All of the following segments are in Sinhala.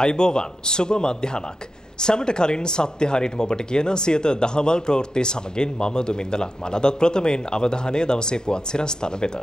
අයිබෝවන් සුබ මධ්‍යහනක්. සැමට කලින් සත්‍ය හරිටම ඔබට කියන සියත දහවල් ප්‍රවෘත්ති සමගින් මම දුමින්දලක් මලදත් ප්‍රථමයෙන් අවධානය දවසේ පුවත් සිරස්තල වෙත.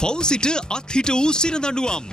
ෆවසිට අත්හිට වූ සිරදඩුවම්.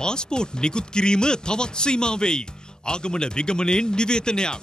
පාස්පෝට් නිකුත් කිරීම තවත් සීමාවෙයි. ආගමන විගමනයෙන් නිවේතනයක්.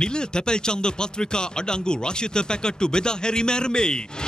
නිල තැපැල් චන්ද පත්‍රිකා අඩංගු රක්ෂිත පැකට්ටු බෙදා හැරිමැරමෙයි.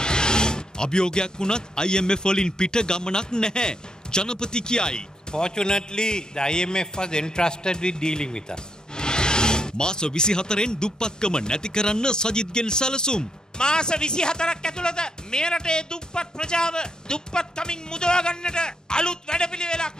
අභියෝගයක් වුණත් IMF වලින් පිට ගමනක් නැහැ. ජනපති කියයි. Fortunately, the IMF was entrusted with dealing with us. මාස විසිහතරෙන් දුප්පත්කම නැති කරන්න සජිත්ගෙන් සැලසුම්. මාස විසි හතරක් ඇතුළත මේරටේ දුප්පත් ප්‍රජාව දුප්පත් කමින් මුදවාගන්නට අලුත් වැඩපිළිවෙලක්.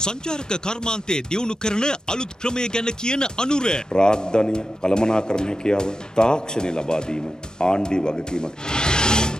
සංචාරක කර්මාන්තයේ දියුණු කරන අලුත් ක්‍රමය ගැන කියන අනුර. ප්‍රාග්ධනය කළමනාකරන හැකියාව තාක්ෂණය ලබාදීම ආණ්ඩි වගකීමක්.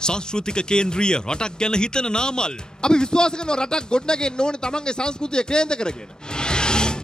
සංස්කෘතික කේන්ද්‍රීය රටක් ගැන හිතන නාමල්. අපි විශ්වාස කරන රටක් ගොඩනගෙන් ඕන තමන්ගේ සංස්කෘතිය කේන්ද්‍ර කරගෙන.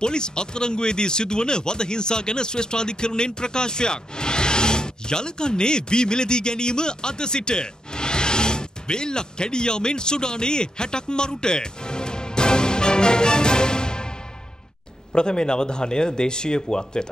පොලිස් අත්තරංගුවේදී සිදුවන වද හිංසා ගැන ශ්‍රේෂ්ඨාධිකරණයෙන් ප්‍රකාශයක්. යලකන්නේ වී මිලදී ගැනීම අද සිට. වේල්ලක් කැඩියාමෙන් සුඩානයේ හැටක් මරුට. ප්‍රථමයෙන් අවධානය දේශීය පුවත් වෙත.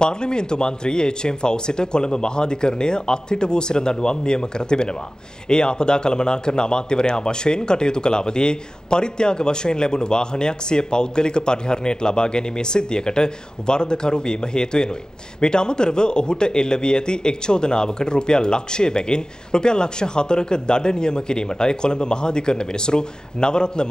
පාර්ලිමේන්තු මන්ත්‍රී එච්.එම්. ෆවුසිට කොළඹ මහාධිකරණය අත්හිට වූ සිරදඬුවම් නියම කර තිබෙනවා. ඒ ආපදා කළමනාකරන අමාත්‍යවරයා වශයෙන් කටයුතු කළ අවදියේ පරිත්‍යාග වශයෙන් ලැබුණු වාහනයක් සිය පෞද්ගලික පරිහරණයට ලබා ගැනීමේ සිද්ධියකට වරදකරු වීම හේතු වෙනුයි. මීට අමතරව ඔහුට එල්ල වී ඇති එක් චෝදනාවකට රුපියල් ලක්ෂය බැගින් රුපියල් ලක්ෂ 4ක දඩ නියම කිරීමටයි කොළඹ මහාධිකරණ මිනිසුරු නවරත්න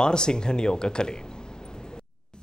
මාරසිංහ නියෝග කළේ.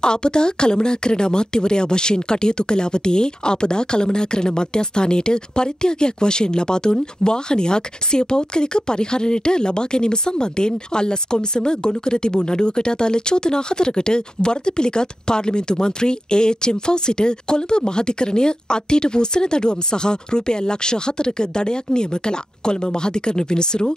ආපදා කළමනාකරන අමාත්‍යවරයා වශයෙන් කටයුතු කළ අවතියේ ආපදා කළමනාකරන මධ්‍යස්ථානයට පරිත්‍යාගයක් වශයෙන් ලබා දුන් වාහනයක් සිය පෞද්ගලික පරිහරණයට ලබා ගැනීම සම්බන්ධයෙන් අල්ලස් කොමිසම ගොනු කර තිබූ නඩුවකට අදාළ චෝදනා හතරකට වරද පිළිගත් පාර්ලිමේන්තු මන්ත්‍රී ඒ.එච්.එම්. ෆෞසිට කොළඹ මහධිකරණය අත්හිට වූ සෙනදඩුවම් සහ රුපියල් ලක්ෂ හතරක දඩයක් නියම කළා. කොළඹ මහධිකරණ විනිසුරු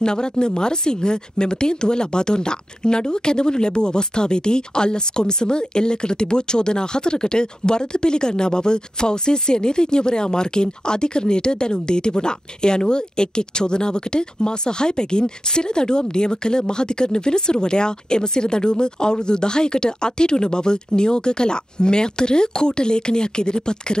නවරත්න මාරසිංහ මෙම තීන්දුව ලබා දුන්නා. නඩුව කැඳවනු ලැබූ අවස්ථාවේදී අල්ලස් කොමිසම එල්ල කර තිබූ චෝදනා හතරකට වරද පිළිගන්නා බව ෆෞසේසිය නීතිඥවරයා මාර්ගයෙන් අධිකරණයට දැනුම් දී තිබුණා. ඒ අනුව එක් එක් චෝදනාවකට මාස 6 බැගින් සිර දඩුවම් නියම කළ මහධිකරණ විනිසුරුවරයා එම සිර දඩුවම අවුරුදු 10කට අත්හිටුන බව නියෝග කළා. මේ අතර කූට ලේඛනයක් ඉදිරිපත් කර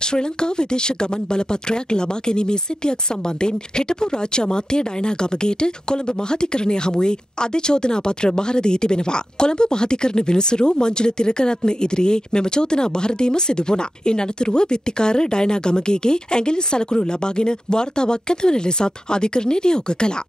ශ්‍රී ලංකා විදේශ ගමන් බලපත්‍රයක් ලබා ගැනීමේ සිද්ධියක් සම්බන්ධයෙන් හිටපු රාජ්‍ය අමාත්‍ය ඩයනා ගමගේට කොළඹ මහධිකරණය හමුවේ අධිචෝදනා පත්‍ර බහර දී තිබෙනවා. කොළඹ මහධිකරණ විනිසුරු මංජුල තිරකරත්න ඉදිරියේ මෙම චෝදනා බහරදීම සිදු වුණා. ඉන් අනතුරුව විත්තිකාර ඩයනා ගමගේගේ ඇඟිලි සලකුණු ලබාගෙන වාර්තාවක් ඇතිවන ලෙසත් අධිකරණය නියෝග කළා.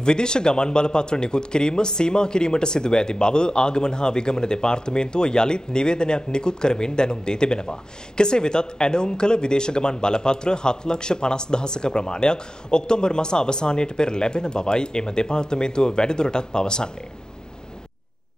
විදේශ ගමන් බලපත්‍ර නිකුත් කිරීම සීමා කිරීමට සිදුව ඇති බව ආගමන හා විගමන දෙපාර්තමේන්තුව යළිත් නිවේදනයක් නිකුත් කරමින් දැනුම් දී තිබෙනවා. කෙසේ වෙතත් ඇනවුම් කළ විදේශ ගමන් බලපත්‍ර 7,50,000ක ප්‍රමාණයක් ඔක්තෝබර් මාස අවසානයට පෙර ලැබෙන බවයි එම දෙපාර්තමේන්තුව වැඩිදුරටත් පවසන්නේ.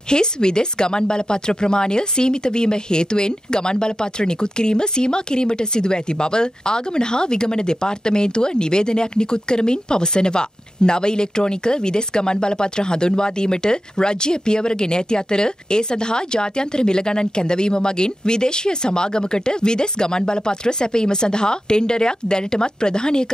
හිස් විදෙස් ගමන් බලපත්‍ර ප්‍රමාණය සීමිත වීම හේතුවෙන් ගමන් බලපත්‍ර නිකුත් කිරීම සීමා කිරීමට සිදුව ඇති බව ආගමන හා විගමන දෙපාර්තමේන්තුව නිවේදනයක් නිකුත් කරමින් පවසනවා. නව ඉලෙක්ට්‍රෝනික විදෙස් ගමන් බලපත්‍ර හඳුන්වා දීමට රජ්‍ය පියවර ගෙන ඇති අතර ඒ සඳහා ජාත්‍යන්තර මිල ගණන් කැඳවීම මගින් විදේශීය සමාගමකට විදෙස් ගමන් බලපත්‍ර සැපීම සඳහා ටෙන්ඩරයක් දැනටමත් ප්‍රධානය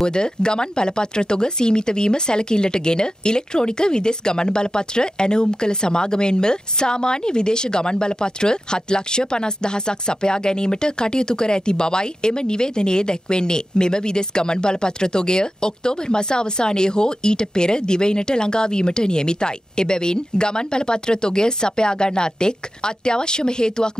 වද ගමන් බලපත්‍ර තොග සීමිත වීම සැලකිල්ලට ගෙන ඉලෙක්ට්‍රෝනික විදෙස් ගමන් බලපත්‍ර ඇනවුම් කළ සමාගමෙන්ම සාමාන්‍ය විදේශ ගමන් බලපත්‍ර හත් ලක්ෂ පනස් දහසක් සපයා ගැනීමට කටයුතු කර ඇති බවයි එම නිවේදනයේ දැක්වෙන්නේ. මෙම විදෙස් ගමන් බලපත්‍ර තොගය ඔක්තෝබර් මස අවසානයේ හෝ ඊට පෙර දිවයිනට ළඟාවීමට නියමිතයි. එබැවින් ගමන් බලපත්‍ර තොගය සපයා ගන්නාත් එක් අත්‍යවශ්‍යම හේතුවක්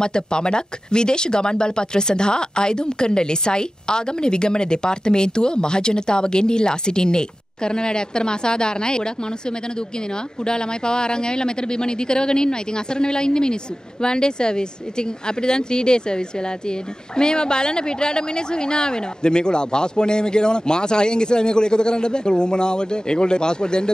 මත පමණක් විදේශ ගමන් බලපත්‍ර සඳහා අයදුම් කරන ලෙසයි ආගමන විගමන දෙපාර්තමේන්තුව මහ ජනතාවගෙන් ඉල්ලා සිටින්නේ. කරන වැඩ ඇත්තටම අසාධාරණයි. ගොඩක් මිනිස්සු මෙතන දුක් විඳිනවා. කුඩා ළමයි පවා අරන් ඇවිල්ලා මෙතන බිම නිදි කරගෙන ඉන්නවා. ඉතින් අසරණ වෙලා ඉන්නේ මිනිස්සු. one day service. ඉතින් අපිට දැන් 3 day service වෙලා තියෙන්නේ. මේව බලන පිටරට මිනිස්සු hina වෙනවා. දැන් මේගොල්ලෝ පාස්පෝර්ට් නේම කියනවනම් මාස 6න් ඉස්සෙල්ලා මේගොල්ලෝ එකතු කරන්න බෑ. ඒගොල්ලෝ උමනාවට ඒගොල්ලෝ පාස්පෝර්ට් දෙන්න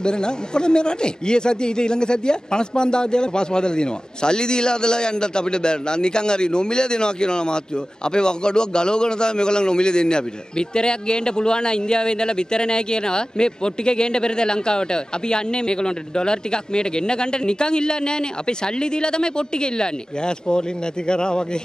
බැරි නම් මොකද මේ රටේ? ඊයේ සතිය ඊට ඊළඟ සතිය 55000 දෙලා පාස්පෝර්ට් හදලා දිනවා. සල්ලි දීලා හදලා යන්නත් අපිට බෑ. නිකන් හරි නොමිලේ දෙනවා කියනවා මාත්‍යෝ. අපේ වකඩුවක් ගලවගෙන තමයි මේගොල්ලන් නොමිලේ දෙන්නේ අපිට. බිත්තරයක් ගේන්න පුළුවන් නම් ඉන්දියාවේ ඉඳලා බිත්තර නැහැ කියනවා. මේ පොට්ටික ගේන්න පෙරද ලංකාවට? අපි යන්නේ මේගොල්ලන්ට ඩොලර් ටිකක් මේට ගෙන්න ගන්න නිකන් ඉල්ලන්නේ නැහනේ අපි සල්ලි දීලා තමයි පොට්ටික ඉල්ලන්නේ. ගෑස් පෝලින් නැති කරා වගේ.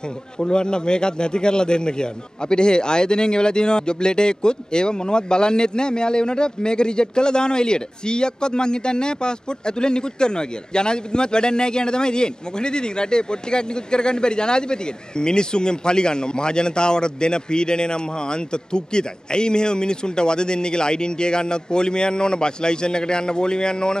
පුළුවන් නම් මේකත් නැති කරලා දෙන්න කියන්නේ. අපිට ඒ ආයතනයෙන් එවලා තියෙනවා ජොබ් ලෙටර් එකකුත්. ඒව මොනවත් බලන්නෙත් නැහැ. මෙයාලා ඒ වුණාට මේක රිජෙක්ට් කරලා දානවා එළියට. 100ක්වත් මං හිතන්නේ પાස්පෝර්ට් ඇතුලෙන් නිකුත් කරනවා කියලා. ජනාධිපතිතුමත් වැඩක් නැහැ කියන තමයි තියෙන්නේ. මොකද ඉතින් රටේ පොත් ටිකක් නිකුත් කරගන්න බැරි ජනාධිපතිගෙන් මිනිස්සුන්ගෙන් පලිගන්න මහජනතාවට දෙන පීඩනය නම් මහා අන්ත තුක්කිතයි. ඇයි මෙහෙම මිනිසුන්ට වද දෙන්න කියලා අයිඩෙන්ටිය ගන්නත් පොලිම යන්න ඕන බස් ලයිසන් එකට යන්න පොලිම යන්න ඕන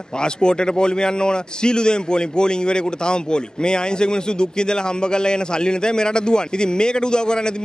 පාස්පෝර්ට් පොලිම යන්න ඕන සීලු දෙයින් පොලිම පොලින් ඉවරේකට තාම පොලි මේ අහිංසක මිනිස්සු දුක් විඳලා හම්බ කරලා එන සල්ලි නැතයි මේ රට දුවන්නේ ඉතින් මේකට උදව් කරන්නේ නැති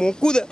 මොකුද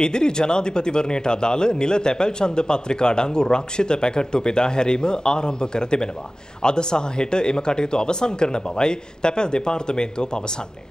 ඉදිරි ජනාධිපතිවරණයට අදාළ නිල තැපැල් ඡන්ද පත්‍රිකා අඩංගු රක්ෂිත පැකට්ටු බෙදා හැරීම ආරම්භ කර තිබෙනවා. අද සහ හෙට එම කටයුතු අවසන් කරන බවයි තැපැල් දෙපාර්තමේන්තුව පවසන්නේ.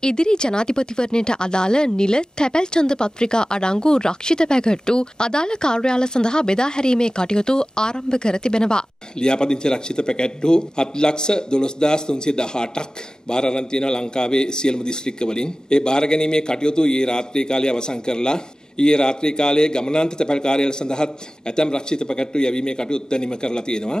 ඉදිරි ජනාධිපතිවරණයට අදාළ නිල තැපැල් චන්ද පත්‍රිකා අඩංගු රක්ෂිත පැකට්ටු අදාළ කාර්යාල සඳහා බෙදා හැරීමේ කටයුතු ආරම්භ කර තිබෙනවා. ලියාපදිංචි රක්ෂිත පැකැට්ටු හත් ලක්ෂ දොළොස්දාස් තුන්සිය දහටක් භාරරන් තියෙනවා ලංකාවේ සියලුම දිස්ත්‍රික්කවලින්. ඒ භාරගැනීමේ කටයුතු ඊයේ රාත්‍රී කාලයේ අවසන් කරලා ඊයේ රාත්‍රී කාලයේ ගමනාන්ත තැපැල් කාර්යාල සඳහාත් ඇතැම් රක්ෂිත පැකැට්ටු යැවීමේ කටයුත්ත නිම කරලා තියෙනවා.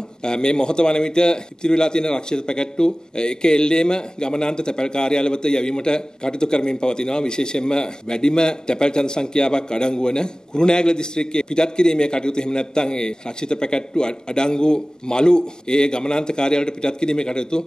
මේ මොහොත වන විට ඉතිරි වෙලා තියෙන රක්ෂිත පැකැට්ටු එක එල්ලේම ගමනාන්ත තැපැල් කාර්යාල වෙත යැවීමට කටයුතු කරමින් පවතිනවා. විශේෂයෙන්ම වැඩිම තැපැල් ඡන්ද සංඛ්‍යාවක් අඩංගු වන කුරුණෑගල දිස්ත්‍රික්කයේ පිටත් කිරීමේ කටයුතු එහෙම නැත්නම් ඒ රක්ෂිත පැකැට්ටු අඩංගු මලු ඒ ගමනාන්ත කාර්යාලයට පිටත් කිරීමේ කටයුතු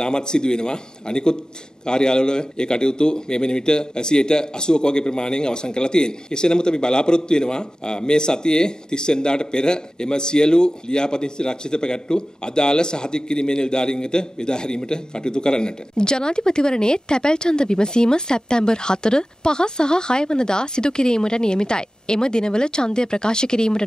තාමත් සිදු වෙනවා. අනිකුත් කාර්යාලවල ඒ කටයුතු මේ වෙන විට 80ක වගේ ප්‍රමාණයෙන් අවසන් කරලා තියෙනවා. එසේ නමුත් අපි බලාපොරොත්තු වෙනවා මේ සතියේ 30 වෙනිදාට පෙර එම සියලු ලියාපදිංචි රක්ෂිත පැකට්ටු අදාළ සහතික කිරීමේ නිලධාරීන්ට බෙදා හැරීමට කටයුතු කරන්නට. ජනාධිපතිවරණයේ තැපැල් ඡන්ද විමසීම සැප්තැම්බර් 4 5 සහ 6 වනදා සිදු කිරීමට නියමිතයි. එම දිනවල ඡන්දය ප්‍රකාශ කිරීමට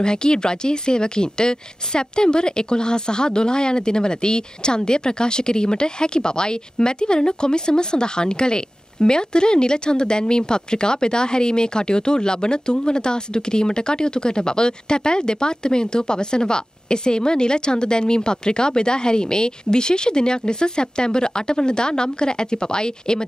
නොහැකි රජයේ සේවකීන්ට සැප්තැම්බර් 11 සහ 12 යන දිනවලදී ඡන්දය ප්‍රකාශ කිරීමට හැකි බවයි මැතිවරණ කොමිසම සඳහන් කළේ. මෙ අතර නිල ඡන්ද දැන්වීම් පත්‍රිකා බෙදා හැරීමේ කටයුතු ලබන තුන්වනදා සිදු කිරීමට කටයුතු කරන බව තැපැල් දෙපාර්තමේන්තුව පවසනවා. එසේම නිල ඡන්ද දැන්වීම් පත්‍රිකා බෙදා හැරීමේ විශේෂ දිනයක් ලෙස සැප්තැම්බර් 8 වනදා නම් කර ඇති බවයි එම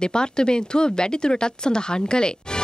දෙපාර්තමේන්තුව වැඩිදුරටත් සඳහන් කළේ.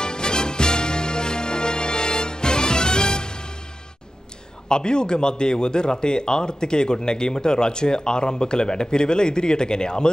අභියෝග මධ්‍යයේ වුවද රටේ ආර්ථිකය ගොඩනැගීමට රජය ආරම්භ කළ වැඩපිළිවෙල ඉදිරියට ගෙන යාම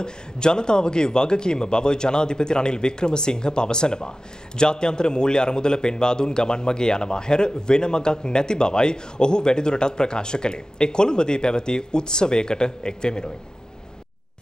ජනතාවගේ වගකීම බව ජනාධිපති රනිල් වික්‍රමසිංහ පවසනවා. ජාත්‍යන්තර මූල්‍ය අරමුදල පෙන්වා දුන් ගමන් මගේ යනවා හැර වෙන මගක් නැති බවයි ඔහු වැඩිදුරටත් ප්‍රකාශ කළේ. ඒ කොළඹදී පැවති උත්සවයකට එක් වෙමිනුයි.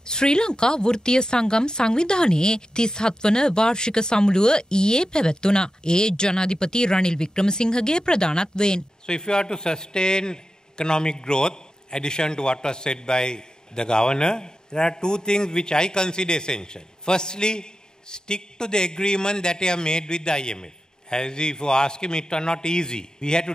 ශ්‍රී ලංකා වෘතිය සංගම් සංවිධානයේ තිස්හත් වන වාර්ෂික සමුළුව ඊයේ පැවැත්වුණා. ඒ ජනාධිපති රනිල් වික්‍රමසිංහගේ ප්‍රධානත්වයෙන්. So if you are to sustain economic growth, addition to what was said by the governor, there are two things which I consider essential. Firstly, stick to the agreement that you have made with the IMF. As if you ask him, it was not easy. We had to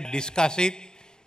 discuss it.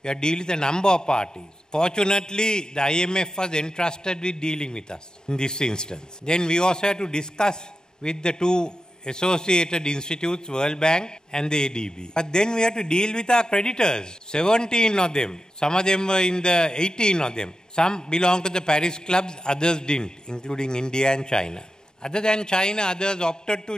We had to deal with a number of parties. Fortunately, the IMF was entrusted with dealing with us in this instance. Then we also had to discuss with the two associated institutes, World Bank and the ADB. But then we had to deal with our creditors, 17 of them. Some of them were in the 18 of them. Some belong to the Paris clubs, others didn't, including India and China. Other than China, others opted to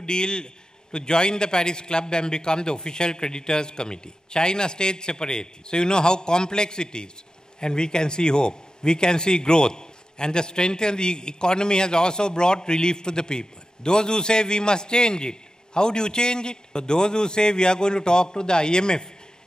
deal to join the Paris Club and become the official creditors committee. China stayed separately. So you know how complex it is. And we can see hope. We can see growth. And the strength of the economy has also brought relief to the people. Those who say we must change it, how do you change it? So those who say we are going to talk to the IMF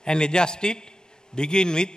and adjust it, begin with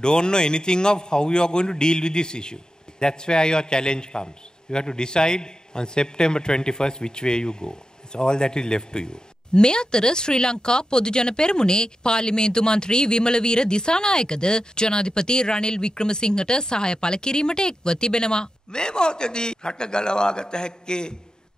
don't know anything of how you are going to deal with this issue. That's where your challenge comes. You have to decide on September 21st which way you go. It's all that is left to you. මේ අතර ශ්‍රී ලංකා පොදුජන පෙරමුණේ පාර්ලිමේන්තු මන්ත්‍රී විමලවීර දිසානායකද ජනාධිපති රනිල් වික්‍රමසිංහට සහය පළ කිරීමට එක්ව තිබෙනවා. මේ මොහොතදී රට ගලවාගත හැක්කේ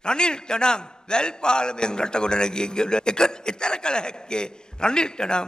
රනිල්ට නම් වැල් පාලමෙන් රට ගොඩනගිය එක එතර කළ හැක්කේ රනිල්ට නම්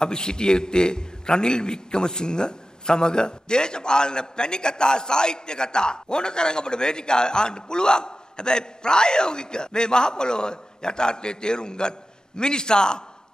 අපි සිටිය යුත්තේ රනිල් වික්‍රමසිංහ සමග දේශපාලන පැණි කතා සාහිත්‍ය කතා. ඕන තරම් අපිට වේදිකා ආන්න පුළුවන්. හැබැයි ප්‍රායෝගික මේ මහ පොළොව යථාර්ථයේ තේරුම් ගත් මිනිසා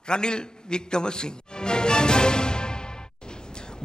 රනිල් වික්‍රමසිංහ.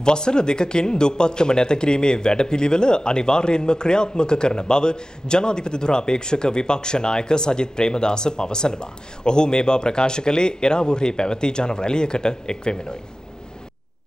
වසර දෙකකින් දුප්පත්කම නැතකිරීමේ වැඩපිළිවෙල අනිවාර්යෙන්ම ක්‍රියාත්මක කරන බව ජනාධිපතිතුරා අපේක්ෂක විපක්ෂනායක සජිත් ප්‍රේමදාස පවසනවා. ඔහු මේ බව ප්‍රකාශ කළේ එරාවුරේ පැවති ජන රැලියකට එක්වෙමෙනුයි.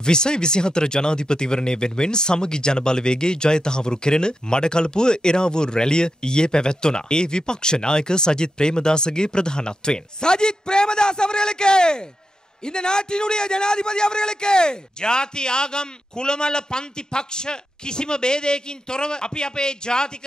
විසයි විසිහතර ජනාධිපතිවරණය වෙනුවෙන් සමගි ජනබලවේගේ ජයතහවුරු කෙරෙන මඩකලපුව එරාවූ රැලිය ඊයේ පැවැත්වනා. ඒ විපක්ෂනායක සජිත් ප්‍රේමදාසගේ ප්‍රධානත්වයෙන්. සජිත් ප්‍රේමදාසවරලකේ! இந்த நாட்டினுடைய ஜனாதிபதி அவர்களுக்கு ජාති ආගම් කුළමල පන්ති පක්ෂ කිසිම බේදයකින් තොරව අපි අපේ ජාතික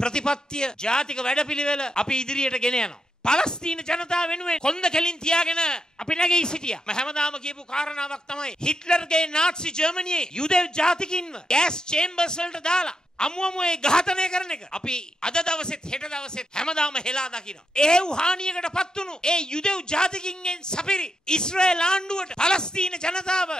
ප්‍රතිපත්තිය ජාතික වැඩපිළිවෙල අපි ඉදිරියට ගෙන යනවා. පලස්තීන ජනතාව වෙනුවෙන් කොන්ද කෙලින් තියාගෙන අපි නැගී සිටිය හැමදාම කියපු කාරණාවක් තමයි හිට්ලර්ගේ නාත්සි ජර්මනියේ යුදෙව් ජාතිකින්ව ගෑස් චේම්බර්ස්වලට දාලා අමුවමුවේ ඝාතනය කරන එක අපි අද දවසෙත් හෙට දවසෙත් හැමදාම හෙලා දකිනවා. එහෙව් හානියකට පත්වුණු ඒ යුදෙව් ජාතිකින්ගෙන් සපිරි ඉස්රේල් ආණ්ඩුවට පලස්තීන ජනතාව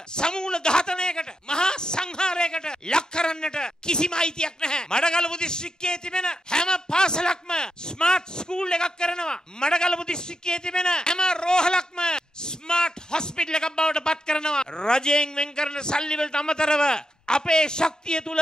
සමූල ඝාතනයකට මහා සංහාරයකට ලක් කරන්නට කිසිම අයිතියක් නැහැ. මඩගලපු දිස්ත්‍රික්කයේ තිබෙන හැම පාසලක්ම ස්මාර්ට් ස්කූල් එකක් කරනවා. මඩගලපු දිස්ත්‍රික්කයේ තිබෙන හැම රෝහලක්ම ස්මාර්ට් හොස්පිටල් එකක් බවට පත් කරනවා. රජයෙන් වෙන් කරන සල්ලි වලට අමතරව අපේ ශක්තිය තුළ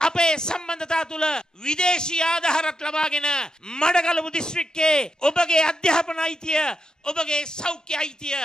අපේ සම්බන්ධතා තුළ විදේශී ආධහරත් ලබාගෙන මඩගලපු දිස්ත්‍රික්කේ ඔබගේ අධ්‍යාපන අයිතිය ඔබගේ සෞඛ්‍ය අයිතිය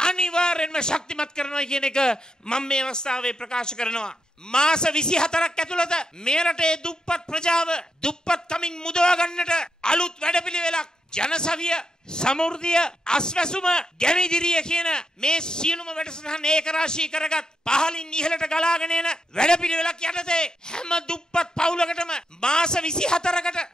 අනිවාර්යෙන්ම ශක්තිමත් කරනවා කියන එක මම මේ අවස්ථාවේ ප්‍රකාශ කරනවා. මාස විසි හතරක් ඇතුළත මේ රටේ දුප්පත් ප්‍රජාව දුප්පත් කමින් මුදවා ගන්නට අලුත් වැඩපිළිවෙලක් ජනසවිය සමෘද්ධිය අස්වැසුම ගැමිදිරිය කියන මේ සියලුම වැඩසටහන් ඒකරාශී කරගත් පහලින් ඉහළට ගලාගෙන එන වැඩපිළිවෙලක් යටතේ හැම දුප්පත් පවුලකටම මාස 24කට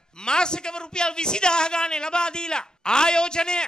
මාසිකව රුපියල් 20000 ගානේ ලබා දීලා ආයෝජනය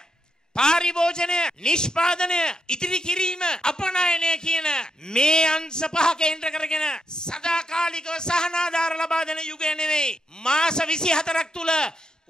පාරිභෝජනය නිෂ්පාදනය ඉදිරි කිරීම අපනයනය කියන මේ අංශ පහ කේන්ද්‍ර කරගෙන සදාකාලිකව සහනාධාර ලබා දෙන යුගය නෙවෙයි. මාස 24ක් තුල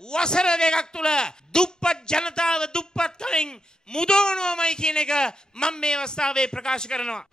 වසර දෙකක් තුළ දුප්පත් ජනතාව දුප්පත් කලින් මුදවනුවමයි කියන එක මම මේ අවස්ථාවේ ප්‍රකාශ කරනවා.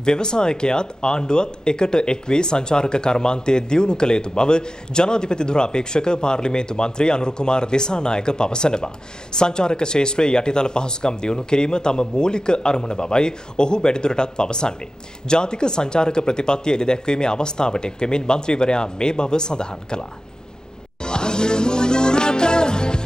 ව්‍යවසායකයාත් ආණ්ඩුවත් එකට එක්වී සංචාරක කර්මාන්තය දියුණු කළ යුතු බව ජනාධිපතිදුර අපේක්ෂක පාර්ලිමේන්තු මන්ත්‍රී අනුරකුමාර දිසානායක පවසනවා. සංචාරක ශේෂත්‍රයේ යටිතල පහසුකම් දියුණු කිරීම තම මූලික අරමුණ බවයි ඔහු වැඩිදුරටත් පවසන්නේ. ජාතික සංචාරක ප්‍රතිපත්තිය එළිදැක්වීමේ අවස්ථාවට එක්වෙමින් මන්ත්‍රීවරයා මේ බව සඳහන් කළා.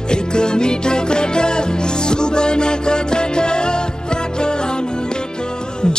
එක මිටකට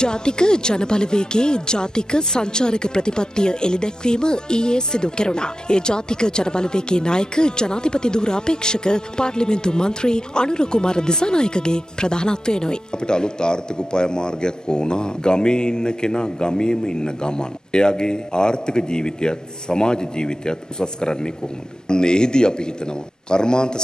ජාතික ජනබලවේගේ ජාතික සංචාරක ප්‍රතිපත්තිය එළිදැක්වීම ඊයේ සිදු කෙරුණා. ඒ ජාතික ජනබලවේගේ නායක ජනාධිපති ධූරාපේක්ෂක පාර්ලිමෙන්තු මන්ත්‍රී අනුර කුමාර දිසානායකගේ ප්‍රධානත්වය නොයි. අපිට අලුත් ආර්ථික උපාය මාර්ගයක් වුණා ගමේ ඉන්න කෙනා ගමේම ඉන්න ගමන්. එයාගේ ආර්ථික ජීවිතයත් සමාජ ජීවිතයත් උසස් කරන්නේ කොහොමද? අන්න එහිදී අපි හිතනවා කර්මාන්ත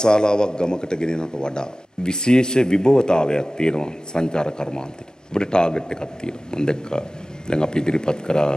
ශාලාවක් ගමකට ගෙනෙනට වඩා විශේෂ විභවතාවයක් තියෙනවා සංචාර කර්මාන්තෙට. අපිට ටාගට් එකක් තියෙනවා. මම දැක්කා දැන් අපි ඉදිරිපත් කරා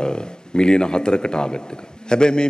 මිලියන 4ක ටාගට් එක. හැබැයි මේ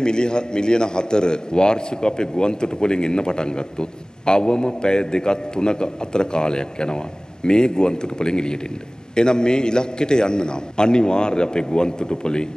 මිලියන 4 වාර්ෂික අපේ ගුවන්තොටුපොලින් එන්න පටන් ගත්තොත් අවම පැය දෙකක් තුනක අතර කාලයක් යනවා මේ ගුවන්තොටුපොලින් එළියට එන්න. එහෙනම් මේ ඉලක්කයට යන්න නම් අනිවාර්ය අපේ ගුවන්තොටුපොලේ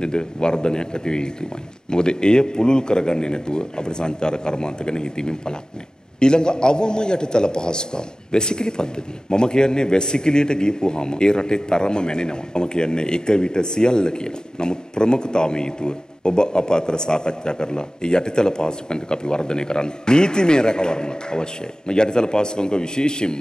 නේද වර්ධනයක් ඇති වෙ යුතුමයි. මොකද එය පුළුල් කරගන්නේ නැතුව අපේ සංචාර කර්මාන්ත ගැන හිතීමෙන් පළක් නැහැ. ඊළඟ අවම යටිතල පහසුකම් වැසිකිලි පද්ධතිය. මම කියන්නේ වැසිකිලියට ගියපුවාම ඒ රටේ තරම මැනෙනවා. මම කියන්නේ එක විට සියල්ල කියලා. නමුත් ප්‍රමුඛතාවයේ යුතුව ඔබ අප අතර සාකච්ඡා කරලා ඒ යටිතල පහසුකම් ටික අපි වර්ධනය කරන්න. නීතිමය රැකවරණ අවශ්‍යයි. මම යටිතල පහසුකම් විශේෂයෙන්ම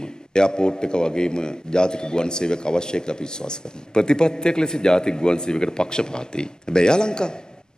එයාපෝට් එක වගේම ජාතික ගුවන් සේවක අවශ්‍යයි කියලා අපි විශ්වාස කරනවා. ප්‍රතිපත්තියක් ලෙස ජාතික ගුවන් සේවකට පක්ෂපාතී. හැබැයි යා ලංකා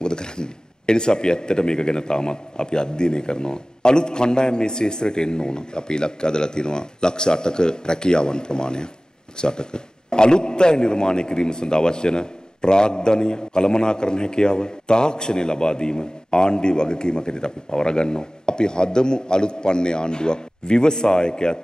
මොකද කරන්නේ? එනිසා අපි ඇත්තට මේක ගැන තාමත් අපි අධ්‍යයනය කරනවා. අලුත් කණ්ඩායම් මේ ශේත්‍රයට එන්න ඕන. අපි ඉලක්ක අදලා තියෙනවා ලක්ෂ 8ක රැකියාවන් ප්‍රමාණයක්. ලක්ෂ 8ක. අලුත් අය නිර්මාණය කිරීම සඳහා අවශ්‍ය වන ප්‍රාග්ධනය කළමනාකරණ හැකියාව තාක්ෂණය ලබා දීම ආණ්ඩුවේ වගකීමක් හැටියට අපි පවර ගන්නවා. අපි හදමු අලුත් පන්නේ ආණ්ඩුවක් ව්‍යවසායකයත්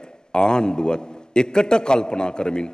ආණ්ඩුවත් එකට කල්පනා කරමින්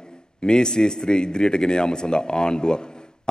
මේ ශේත්‍රයේ ඉදිරියට ගෙන යාම සඳහා ආණ්ඩුවක්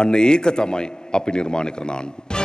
අන්න ඒක තමයි අපි නිර්මාණය කරන ආණ්ඩුව.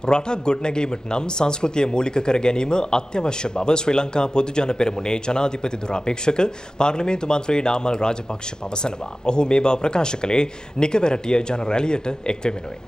රටක් ගොඩනැගීමට නම් සංස්කෘතිය මූලික කර ගැනීම අත්‍යවශ්‍ය බව ශ්‍රී ලංකා පොදුජන පෙරමුණේ ජනාධිපති දුරාපේක්ෂක පාර්ලිමේන්තු මන්ත්‍රී නාමල් රාජපක්ෂ පවසනවා. ඔහු මේ බව ප්‍රකාශ කළේ නිකවැරටිය ජන රැලියට එක්වෙමිනුයි.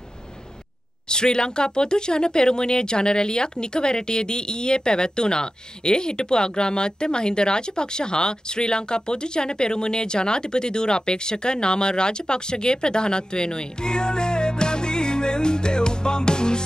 ශ්‍රී ලංකා පොදු ජන පෙරමුණේ ජනරැලියක් නිකවැරටියේදී ඊයේ පැවැත්වුණා. ඒ හිටපු අග්‍රාමාත්‍ය මහින්ද රාජපක්ෂ හා ශ්‍රී ලංකා පොදු ජන පෙරමුණේ ජනාධිපති දූර අපේක්ෂක නාම රාජපක්ෂගේ ප්‍රධානත්වයෙනුයි.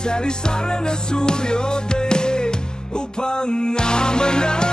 සැරිසරන සූර්යෝදයේ උපංආමනා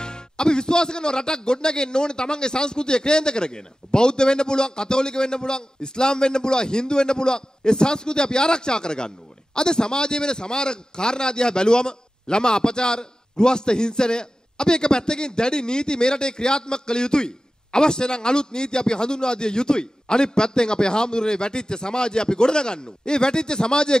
අපි විශ්වාස කරන රටක් ගොඩනගෙන්න ඕනේ තමන්ගේ සංස්කෘතිය කේන්ද්‍ර කරගෙන. බෞද්ධ වෙන්න පුළුවන්, කතෝලික වෙන්න පුළුවන්, ඉස්ලාම් වෙන්න පුළුවන්, හින්දු වෙන්න පුළුවන්. ඒ සංස්කෘතිය අපි ආරක්ෂා කරගන්න ඕනේ. අද සමාජයේ වෙන සමහර කාරණා දිහා බැලුවම ළමා අපචාර, ගෘහස්ත හිංසනය අපි එක පැත්තකින් දැඩි නීති මේ රටේ ක්‍රියාත්මක කළ යුතුයි. අවශ්‍ය නම් අලුත් නීති අපි හඳුන්වා දිය යුතුයි. අනිත් පැත්තෙන් අපේ හාමුදුරනේ වැටිච්ච සමාජය අපි ගොඩනගන්න ඕනේ. මේ වැටිච්ච සමාජය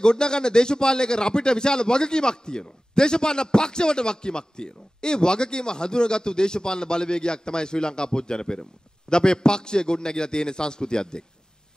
ගොඩනගන්න දේශපාලනයක අපිට විශාල වගකීමක් තියෙනවා. දේශපාලන පක්ෂවලට වගකීමක් තියෙනවා. ඒ වගකීම හඳුනගත්තු දේශපාලන බලවේගයක් තමයි ශ්‍රී ලංකා පොත්ජන පෙරමුණ. අද අපේ පක්ෂය ගොඩනැගිලා තියෙන සංස්කෘතියත් එක්ක.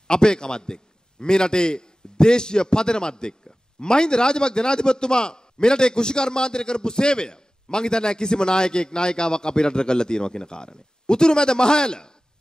අපේ කමත් එක්ක. මේ රටේ දේශීය පදනමත් එක්ක. මහින්ද රාජපක්ෂ ජනාධිපතිතුමා මේ රටේ කෘෂිකර්මාන්තය කරපු සේවය මං හිතන්නේ කිසිම නායකයෙක් නායිකාවක් අපේ රටට කළා තියෙනවා කියන කාරණේ. උතුරු මැද මහයල,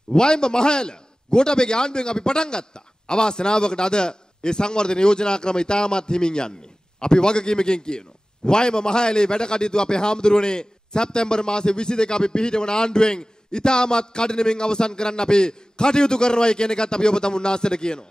වයිඹ මහයල ගෝඨාභයගේ ආණ්ඩුවෙන් අපි පටන් ගත්තා. අවාසනාවකට අද ඒ සංවර්ධන යෝජනා ක්‍රම ඉතාමත් හිමින් යන්නේ. අපි වගකීමකින් කියනවා. වයිඹ මහයලේ වැඩ කටයුතු අපේ හාමුදුරුවනේ සැප්තැම්බර් මාසේ 22 අපි පිහිටවන ආණ්ඩුවෙන් ඉතාමත් කඩිනමින් අවසන් කරන්න අපි කටයුතු කරනවායි කියන එකත් අපි ඔබ තමුන්නාසට කියනවා.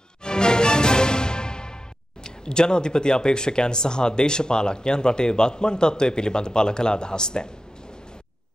ජනාධිපති අපේක්ෂකයන් සහ දේශපාලඥයන් රටේ වත්මන් තත්ත්වය පිළිබඳ පළ කළ අදහස් දැන්.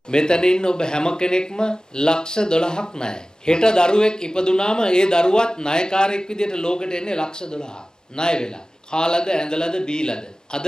මෙතනින් ඔබ හැම කෙනෙක්ම ලක්ෂ 12ක් ණයයි. හෙට දරුවෙක් ඉපදුනාම ඒ දරුවත් ණයකාරයෙක් විදිහට ලෝකෙට එන්නේ ලක්ෂ 12ක්. ණය වෙලා. කාලද ඇඳලද බීලද. අද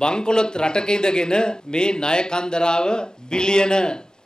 බංකොලොත් රටක ඉඳගෙන මේ ණය කන්දරාව බිලියන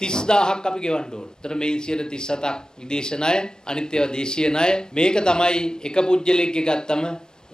30000ක් අපි ගෙවන්න ඕන. ඒතර මේ 137ක් විදේශ ණය, අනිත් ඒවා දේශීය ණය. මේක තමයි එක පුජ්‍යලෙක්ගේ ගත්තම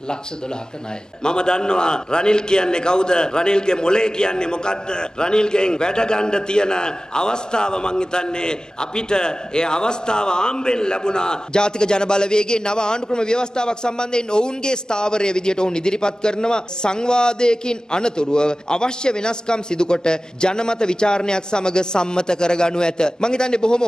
ලක්ෂ 12ක ණය. මම දන්නවා රනිල් කියන්නේ කවුද? රනිල්ගේ මොලේ කියන්නේ මොකද්ද? රනිල්ගෙන් වැඩ ගන්න තියෙන අවස්ථාව මං හිතන්නේ අපිට ඒ අවස්ථාව ආම්බෙන් ලැබුණා. ජාතික ජනබලවේගයේ නව ආණ්ඩුක්‍රම ව්‍යවස්ථාවක් සම්බන්ධයෙන් ඔවුන්ගේ ස්ථාවරය විදියට ඔවුන් ඉදිරිපත් කරනවා සංවාදයකින් අනතුරුව අවශ්‍ය වෙනස්කම් සිදුකොට ජනමත විචාරණයක් සමග සම්මත කරගනු ඇත. මං හිතන්නේ බොහොම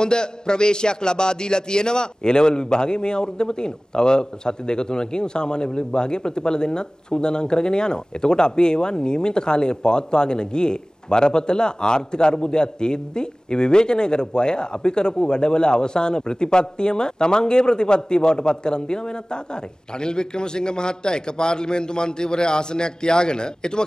හොඳ ප්‍රවේශයක් ලබා දීලා තියෙනවා. ඒ ලෙවල් විභාගයේ මේ අවුරුද්දම තියෙනවා. තව සති දෙක තුනකින් සාමාන්‍ය විභාගයේ ප්‍රතිඵල දෙන්නත් සූදානම් කරගෙන යනවා. එතකොට අපි ඒවා නියමිත කාලයේ පවත්වාගෙන ගියේ බරපතල ආර්ථික අර්බුදයක් තියෙද්දි ඒ විවේචනය කරපු අය අපි කරපු වැඩවල අවසාන ප්‍රතිපත්තියම තමන්ගේ ප්‍රතිපත්තිය බවට පත් කරන් තියෙන වෙනත් ආකාරයකින්. රනිල් වික්‍රමසිංහ මහත්තයා එක පාර්ලිමේන්තු මන්ත්‍රීවරයා ආසනයක් තියාගෙන එතුමා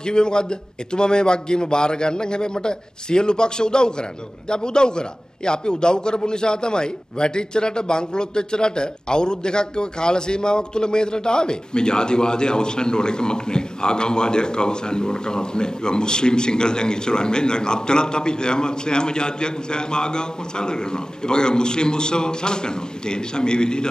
කිව්වේ මොකද්ද? එතුමා මේ වගකීම බාර ගන්න හැබැයි මට සියලු පක්ෂ උදව් කරන්න. ඉතින් අපි උදව් කරා. ඒ අපි උදව් කරපු නිසා තමයි වැටිච්ච රට බංකොලොත් වෙච්ච රට අවුරුදු දෙකක් කාල සීමාවක් තුල මේ රට ආවේ. මේ ජාතිවාදය අවසන් ඕන එකමක් නෑ. ආගම්වාදයක් අවසන් ඕන කමක් නෑ. මුස්ලිම් සිංහල දැන් ඉස්සරහන් මේ නත්තලත් අපි සෑම සෑම ජාතියක්ම සෑම ආගමක්ම සලකනවා. ඒ වගේ මුස්ලිම් උත්සව සලකනවා. ඒ නිසා මේ විදිහට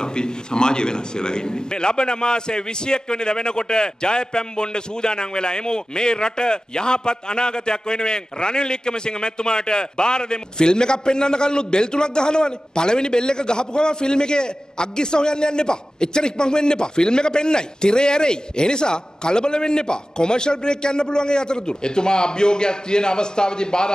අපි සමාජය වෙනස් වෙලා ඉන්නේ. මේ ලබන මාසයේ 21 වෙනිදා වෙනකොට ජයපැම් බොන්න සූදානම් වෙලා එමු. මේ රට යහපත් අනාගතයක් වෙනුවෙන් රනිල් වික්‍රමසිංහ මැතිතුමාට බාර දෙමු. ෆිල්ම් එකක් පෙන්වන්න කලිනුත් බෙල් තුනක් ගහනවනේ. පළවෙනි බෙල් එක ගහපු ගමන් ෆිල්ම් එකේ අග්ගිස්ස හොයන්න යන්න එපා. එච්චර ඉක්මන් වෙන්න එපා. ෆිල්ම් එක පෙන්නයි. තිරේ ඇරෙයි. ඒ නිසා කලබල වෙන්න එපා. කොමර්ෂල් බ්‍රේක් යන්න පුළුවන් ඒ අතරතුර. එතුමා අභියෝගයක් තියෙන අවස්ථාවේදී බාර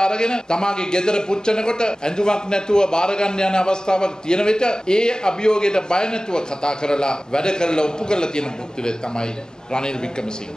අරගෙන තමාගේ ගෙදර පුච්චනකොට ඇඳුමක් නැතුව බාර ගන්න යන අවස්ථාවක් තියෙන විට ඒ අභියෝගයට බය නැතුව කතා කරලා වැඩ කරලා ඔප්පු කරලා තියෙන පුද්ගලයා තමයි රනිල් වික්‍රමසිංහ.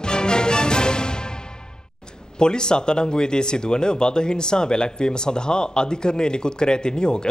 පොලිස් අත්අඩංගුවේදී සිදුවන වදහිංසා වැළැක්වීම සඳහා අධිකරණය නිකුත් කර ඇති නියෝග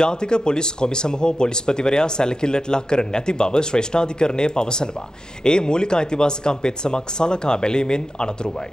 ජාතික පොලිස් කොමිසම හෝ පොලිස්පතිවරයා සැලකිල්ලට ලක් කර නැති බව ශ්‍රේෂ්ඨාධිකරණය පවසනවා. ඒ මූලික අයිතිවාසිකම් පෙත්සමක් සලකා බැලීමෙන් අනතුරුවයි.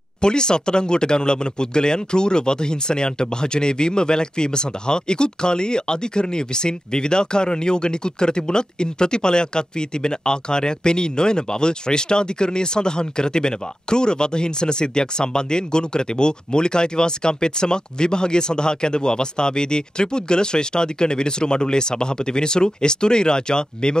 පොලිස් අත්අඩංගුවට ගනු ලබන පුද්ගලයන් ක්‍රූර වදහිංසනයන්ට භාජනය වීම වැළැක්වීම සඳහා ඉකුත් කාලයේ අධිකරණය විසින් විවිධාකාර නියෝග නිකුත් කර තිබුණත් ඉන් ප්‍රතිඵලයක් අත් වී තිබෙන ආකාරයක් පෙනී නොයන බව ශ්‍රේෂ්ඨාධිකරණය සඳහන් කර තිබෙනවා. ක්‍රූර වදහිංසන සිද්ධියක් සම්බන්ධයෙන් ගොනු කර තිබූ මූලික අයිතිවාසිකම් පෙත්සමක් විභාගය සඳහා කැඳ වූ අවස්ථාවේදී ත්‍රිපුද්ගල ශ්‍රේෂ්ඨාධිකරණ විනිසුරු මඩුල්ලේ සභාපති විනිසුරු එස්තුරේ රාජා මෙම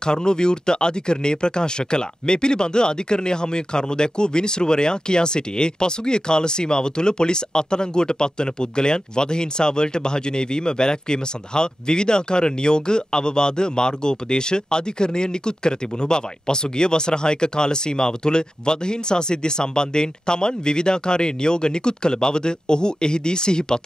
කරුණු විවෘත අධිකරණයේ ප්‍රකාශ කළා. මේ පිළිබඳ අධිකරණය හමුවේ කරුණු දැක්වූ විනිසුරුවරයා කියා සිටියේ පසු පසුගිය කාල සීමාව තුළ පොලිස් අත්අඩංගුවට පත්වන පුද්ගලයන් වදහිංසාවලට භාජනය වීම වැළැක්වීම සඳහා විවිධාකාර නියෝග අවවාද මාර්ගෝපදේශ අධිකරණය නිකුත් කර තිබුණු බවයි. පසුගිය වසර හයක කාල සීමාව තුළ වදහිංසා සිද්ධි සම්බන්ධයෙන් තමන් විවිධාකාරයේ නියෝග නිකුත් කළ බවද ඔහු එහිදී සිහිපත්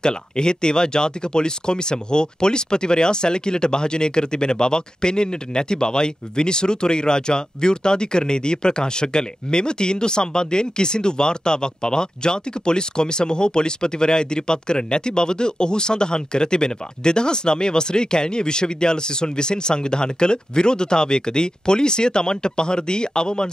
කළා. එහෙත් ඒවා ජාතික පොලිස් කොමිසම හෝ පොලිස්පතිවරයා සැලකිලට භාජනය කර තිබෙන බවක් පෙනෙන්නට නැති බවයි විනිසුරු තුරේ රාජා ව්‍යවෘතාධිකරණයේදී ප්‍රකාශ කළේ. මෙම තීන්දුව සම්බන්ධයෙන් කිසිදු වාර්තාවක් පවා ජාතික පොලිස් කොමිසම හෝ පොලිස්පතිවරයා ඉදිරිපත් කර නැති බවද ඔහු සඳහන් කර තිබෙනවා. දෙදහස් නමේ වසරේ කැලණිය විශ්වවිද්‍යාල සිසුන් විසින් සංවිධාන කළ විරෝධතාවයකදී පොලිසිය තමන්ට පහරදී අවමන්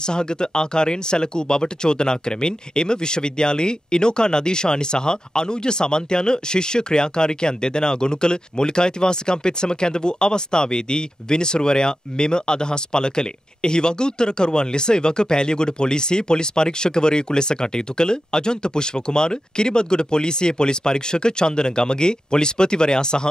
සහගත ආකාරයෙන් සැලකූ බවට චෝදනා කරමින් එම විශ්වවිද්‍යාලයේ ඉනෝකා නදීශානි සහ අනූජ සමන්ත යන ශිෂ්‍ය ක්‍රියාකාරිකයන් දෙදෙනා ගොනු කළ මූලික අයිතිවාසිකම් පෙත්සම කැඳ වූ අවස්ථාවේදී විනිසුරුවරයා මෙම අදහස් පළ කළේ. එහි වගඋත්තරකරුවන් ලෙස එවක පෑලියගොඩ පොලිසියේ පොලිස් පරීක්ෂකවරයෙකු ලෙස කටයුතු කළ අජන්ත පුෂ්පකුමාර කිරිබත්ගොඩ පොලිසියේ පොලිස් පරීක්ෂක චන්දන ගමගේ පොලිස්පතිවරයා සහ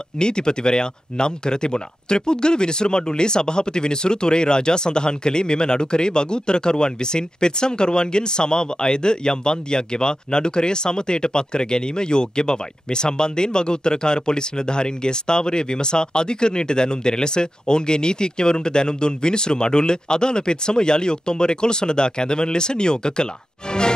නීතිපතිවරයා නම් කර තිබුණා. ත්‍රිපුද්ගල විනිසුරු මඩුල්ලේ සභාපති විනිසුරු තුරේ රාජා සඳහන් කළේ මෙම නඩුකරේ වගඋත්තරකරුවන් විසින් පෙත්සම්කරුවන්ගෙන් සමාව අයද යම් වන්දියක් ගෙවා නඩුකරේ සමතයට පත්කර ගැනීම යෝග්‍ය බවයි. මේ සම්බන්ධයෙන් වගඋත්තරකාර පොලිස් නිලධාරීන්ගේ ස්ථාවරය විමසා අධිකරණයට දැනුම් දෙන ලෙස ඔවුන්ගේ නීතිඥවරුන්ට දැනුම් දුන් විනිසුරු මඩුල්ල අදාළ පෙත්සම යළි ඔක්තොම්බර් 11 වනදා කැඳවන ලෙස නියෝග කළා.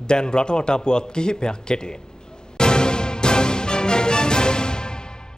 දැන් රටවටා පුවත් කිහිපයක් කෙටියෙන්.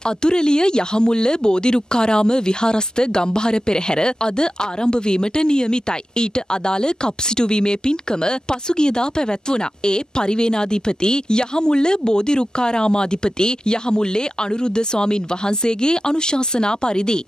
අතුරලිය යහමුල්ල බෝධිරුක්කාරාම විහාරස්ථ ගම්භාර පෙරහැර අද ආරම්භවීමට නියමිතයි. ඊට අදාළ කප්සිටුවීමේ පින්කම පසුගියදා පැවැත්වුණා. ඒ පරිවේනාධිපති යහමුල්ල බෝධිරුක්කාරාමාධිපති යහමුල්ලේ අනුරුද්ධ ස්වාමින් වහන්සේගේ අනුශාසනා පරිදි.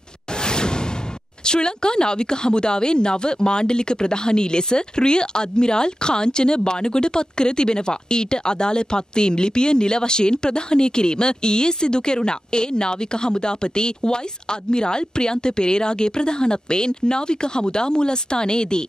ශ්‍රී ලංකා නාවික හමුදාවේ නව මාණ්ඩලික ප්‍රධානී ලෙස රිය අද්මිරාල් කාංචන බානගොඩ පත් කර තිබෙනවා. ඊට අදාළ පත්වීම් ලිපිය නිල වශයෙන් ප්‍රධානය කිරීම ඊයේ සිදු කෙරුණා. ඒ නාවික හමුදාපති වයිස් අද්මිරාල් ප්‍රියන්ත පෙරේරාගේ ප්‍රධානත්වයෙන් නාවික හමුදා මූලස්ථානයේදී.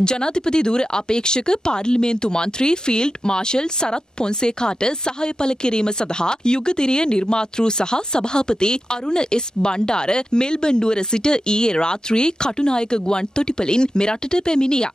ජනාධිපති දුර අපේක්ෂක පාර්ලිමේන්තු මන්ත්‍රී ෆිල්ඩ් මාශල් සරත් පොන්සේකාට සහය පල කිරීම සඳහා යුගදිරිය නිර්මාතෘ සහ සභාපති අරුණ එස් බණ්ඩාර මෙල්බන්ඩුවර සිට ඊයේ රාත්‍රයේ කටුනායක ගුවන් තොටිපලින් මෙරටට පැමිණියා.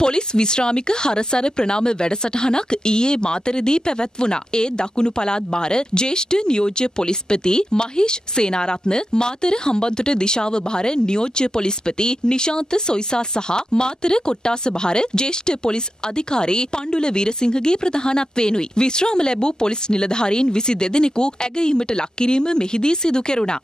පොලිස් විශ්‍රාමික හරසර ප්‍රනාම වැඩසටහනක් ඊයේ මාතරදී පැවැත්වුණා. ඒ දකුණු පළාත් භාර ජේෂ්ඨ නියෝජ්‍ය පොලිස්පති මහේෂ් සේනාරත්න මාතර හම්බන්තොට දිශාව භාර නියෝජ්‍ය පොලිස්පති නිශාන්ත සොයිසා සහ මාතර කොට්ටාස භාර ජේෂ්ඨ පොලිස් අධිකාරී පණ්ඩුල වීරසිංහගේ ප්‍රධානත්වයෙනුයි. විශ්‍රාම ලැබූ පොලිස් නිලධාරීන් විසි දෙදෙනෙකු ඇගීමට ලක්කිරීම මෙහිදී සිදු කෙරුණා.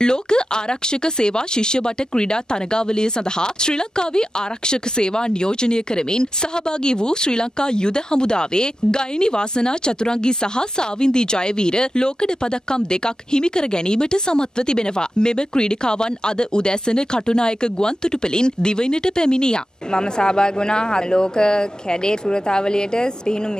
ලෝක ආරක්ෂක සේවා ශිෂ්‍ය බට ක්‍රීඩා තනගාවලිය සඳහා ශ්‍රී ලංකාවේ ආරක්ෂක සේවා නියෝජනය කරමින් සහභාගී වූ ශ්‍රී ලංකා යුද හමුදාවේ ගයිනි වාසනා චතුරංගී සහ සාවින්දී ජයවීර ලෝකඩ පදක්කම් දෙකක් හිමිකර ගැනීමට සමත්ව තිබෙනවා. මෙම ක්‍රීඩිකාවන් අද උදැසන කටුනායක ගුවන්තොටුපලින් දිවයිනට පැමිණියා. මම සහභාගී වුණා ලෝක කැඩේ සුරතාවලියට පිහිනුම්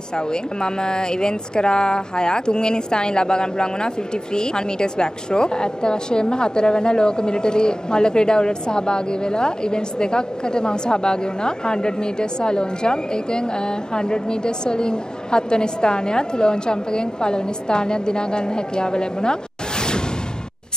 මිස්සව්වෙන්. මම ඉවෙන්ට්ස් කරා හයක් තුන්වෙනි ස්ථානය ලබා ගන්න පුළුවන් වුණා 50 free 100 meters back stroke. ඇත්ත වශයෙන්ම හතරවන ලෝක මිලිටරි මල්ල ක්‍රීඩා වලට සහභාගී වෙලා ඉවෙන්ට්ස් දෙකකට මම සහභාගී වුණා 100 meters සහ ලෝන් ජම්ප්. ඒකෙන් 100 meters වලින් හත්වෙනි ස්ථානයත් ලෝන් ජම්ප් එකෙන් පළවෙනි ස්ථානයත් දිනා ගන්න හැකියාව ලැබුණා.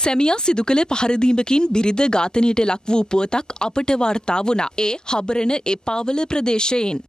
සැමියා සිදු කළ පහරදීමකින් බිරිඳ ඝාතනයට ලක් වූ පුවතක් අපට වාර්තා වුණා. ඒ හබරන එපාවල ප්‍රදේශයෙන්.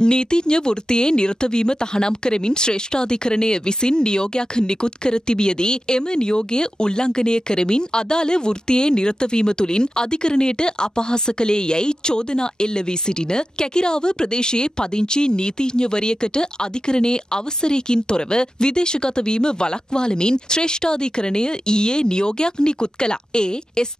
නීතිඥ වෘතියේ නිරතවීම තහනම් කරමින් ශ්‍රේෂ්ඨාධිකරණය විසින් නියෝගයක් නිකුත් කර තිබියදී එම නියෝගය උල්ලංඝනය කරමින් අදාළ වෘතියේ නිරතවීම තුළින් අධිකරණයට අපහාස කළේ යැයි චෝදනා එල්ල වී සිටින කැකිරාව ප්‍රදේශයේ පදිංචි නීතිඥවරියකට අධිකරණයේ අවසරයකින් තොරව විදේශගතවීම වලක්වාලමින් ශ්‍රේෂ්ඨාධිකරණය ඊයේ නියෝගයක් නිකුත් කළා. ඒ එස්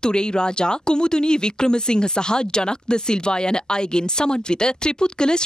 තුරෙයි රාජා කුමුදුනී වික්‍රමසිංහ සහ ජනක්ද සිල්වා යන අයගෙන් සමන්විත ත්‍රිපුද්ගල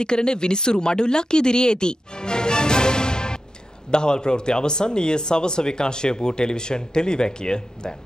ශ්‍රේෂ්ඨාධිකරණ විනිසුරු මඩුල්ලක් ඉදිරියේදී. දහවල් ප්‍රවෘත්ති අවසන් ඊයේ සවස විකාශය වූ ටෙලිවිෂන් ටෙලිවැකිය දැන්.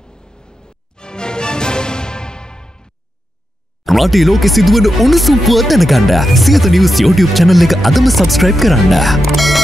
රටේ ලෝකෙ සිදුවන උණුසුම් පුවත් දැනගන්න සියත නිවස් YouTube channel එක අදම subscribe කරන්න.